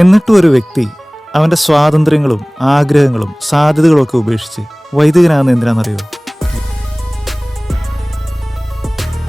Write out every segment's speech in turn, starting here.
എന്നിട്ടും ഒരു വ്യക്തി അവന്റെ സ്വാതന്ത്ര്യങ്ങളും ആഗ്രഹങ്ങളും സാധ്യതകളും ഒക്കെ ഉപേക്ഷിച്ച് വൈദികനാകുന്ന എന്തിനാണെന്നറിയോ?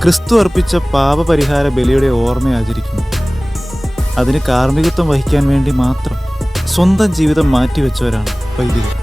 ക്രിസ്തു അർപ്പിച്ച പാപപരിഹാര ബലിയുടെ ഓർമ്മ ആചരിക്കുന്നു. അതിന് കാർമ്മികത്വം വഹിക്കാൻ വേണ്ടി മാത്രം സ്വന്തം ജീവിതം മാറ്റിവെച്ചവരാണ് വൈദികർ.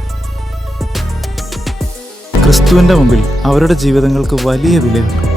ക്രിസ്തുവിന്റെ മുമ്പിൽ അവരുടെ ജീവിതങ്ങൾക്ക് വലിയ വിലയുണ്ട്.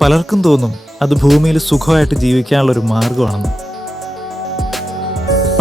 പലർക്കും തോന്നും അത് ഭൂമിയിൽ സുഖമായിട്ട് ജീവിക്കാനുള്ള ഒരു മാർഗമാണെന്ന്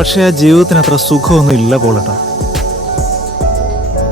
പക്ഷേ ആ ജീവിതത്തിന് അത്ര സുഖമൊന്നും ഇല്ല പോലട്ട.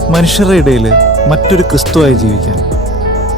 മനുഷ്യരുടെ ഇടയിൽ മറ്റൊരു ക്രിസ്തുവായി ജീവിക്കാൻ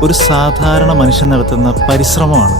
ഒരു സാധാരണ മനുഷ്യൻ നടത്തുന്ന പരിശ്രമമാണ്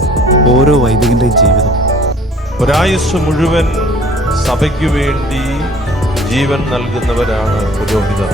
ഓരോ വൈദികന്റെയും ജീവിതം. ഒരായുസ് മുഴുവൻ സഭയ്ക്കു വേണ്ടി ജീവൻ നൽകുന്നവരാണ് പുരോഹിതർ.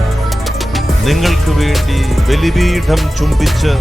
നിങ്ങൾക്ക് വേണ്ടി ബലിപീഠം ചുംബിച്ച്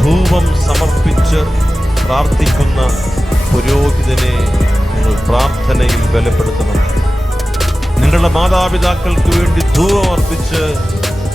ധൂപം സമർപ്പിച്ച് പ്രാർത്ഥിക്കുന്ന പുരോഹിതനെ നിങ്ങൾ പ്രാർത്ഥനയിൽ ബലപ്പെടുത്തണം. നിങ്ങളുടെ മാതാപിതാക്കൾക്ക് വേണ്ടി ധൂപം അർപ്പിച്ച്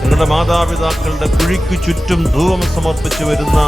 നിങ്ങളുടെ മാതാപിതാക്കളുടെ കുഴിക്ക് ചുറ്റും ധൂപം സമർപ്പിച്ച് വരുന്ന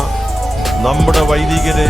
നമ്മുടെ വൈദികരെ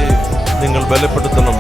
നിങ്ങൾ ബലപ്പെടുത്തണം.